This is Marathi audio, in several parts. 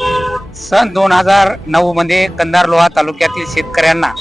सन दोन हजार नऊ मध्ये कंधार लोहा तालुक्यातील शेतकऱ्यांना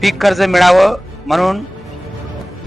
पीक कर्ज मिळावं म्हणून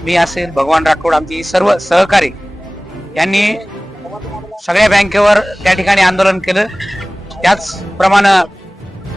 मी असेल भगवान राठोड आमची सर्व सहकारी यांनी सगळ्या बँकेवर त्या ठिकाणी आंदोलन केलं. त्याचप्रमाणे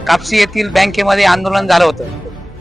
कापसी येथील बँकेमध्ये आंदोलन झालं होतं.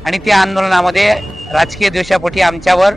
आणि त्या आंदोलनामध्ये राजकीय द्वेषापोटी आमच्यावर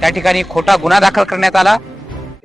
त्या ठिकाणी खोटा गुन्हा दाखल करण्यात आला.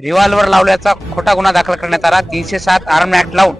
रिव्हॉल्वर लावल्याचा खोटा गुन्हा दाखल करण्यात आला. तीनशे सात आर्म ऍक्ट लावून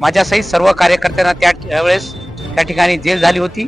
माझ्यासहित सर्व कार्यकर्त्यांना त्या वेळेस त्या ठिकाणी जेल झाली होती.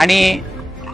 आणि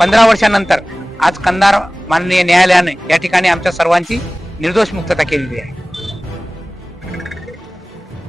पंधरा वर्षानंतर आज कंधार माननीय न्यायालयाने या ठिकाणी आमच्या सर्वांची निर्दोष मुक्तता केलेली आहे.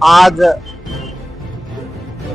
आज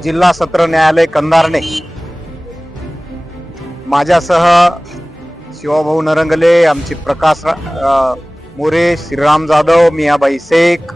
जिल्हा सत्र न्यायालय कंधारने माझ्यासह शिवाभाऊ नरंगले आमचे प्रकाश मोरे श्रीराम जाधव मियाबाई शेख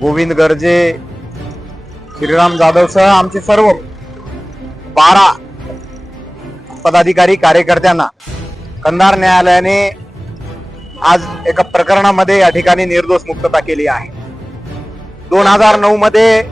गोविंद गर्जे श्रीराम जाधवसह आमचे सर्व बारा पदाधिकारी कार्यकर्त्यांना कंधार न्यायालयाने आज एका प्रकरणामध्ये या ठिकाणी निर्दोष मुक्तता केली आहे. दोन हजार नऊ मध्ये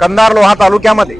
कंधार लोहा तालुक्यामध्ये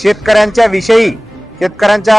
शेतकऱ्यांच्या विषयी शेतकऱ्यांच्या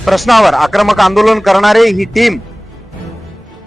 प्रश्नावर आक्रमक आंदोलन करणारी ही टीम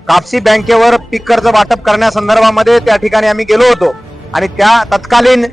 कापसी बँकेवर पीक कर्ज वाटप करण्यासंदर्भामध्ये त्या ठिकाणी आम्ही गेलो होतो आणि त्या तत्कालीन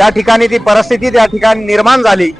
त्या ठिकाणी ती परिस्थिती त्या ठिकाणी निर्माण झाली.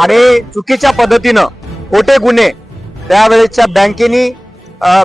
आणि चुकीच्या पद्धतीनं खोटे गुन्हे त्यावेळेसच्या बँकेनी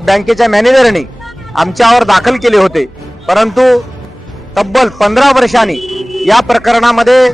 बँकेच्या मॅनेजरनी आमच्यावर दाखल केले होते. परंतु तब्बल पंधरा वर्षांनी या प्रकरणामध्ये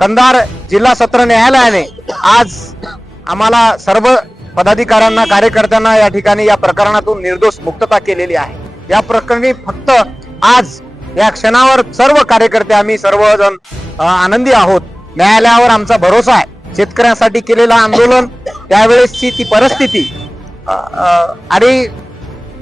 कंधार जिल्हा सत्र न्यायालयाने आज आम्हाला सर्व पदाधिकाऱ्यांना कार्यकर्त्यांना या ठिकाणी या प्रकरणातून निर्दोष मुक्तता केलेली आहे. या प्रकरणी फक्त आज या क्षणावर सर्व कार्यकर्ते आम्ही सर्वजण आनंदी आहोत. न्यायालयावर आमचा भरोसा आहे. शेतकऱ्यांसाठी केलेलं आंदोलन त्यावेळेसची ती परिस्थिती आणि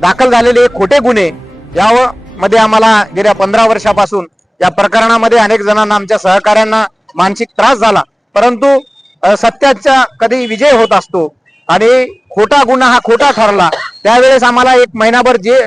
दाखल झालेले खोटे गुन्हे यामध्ये आम्हाला गेल्या पंधरा वर्षापासून या प्रकरणामध्ये अनेक जणांना आमच्या सहकाऱ्यांना मानसिक त्रास झाला. परंतु सत्याचा कधी विजय होत असतो आणि खोटा गुन्हा हा खोटा ठरला त्यावेळेस आम्हाला एक महिनाभर जे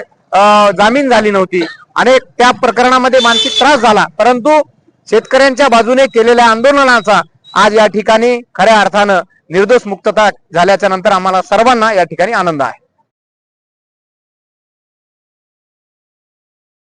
जामीन झाली नव्हती. आणि त्या प्रकरणामध्ये मानसिक त्रास झाला. परंतु शेतकऱ्यांच्या बाजूने केलेल्या आंदोलनाचा आज या ठिकाणी खऱ्या अर्थानं निर्दोष मुक्तता झाल्याच्यानंतर आम्हाला सर्वांना या ठिकाणी आनंद आहे.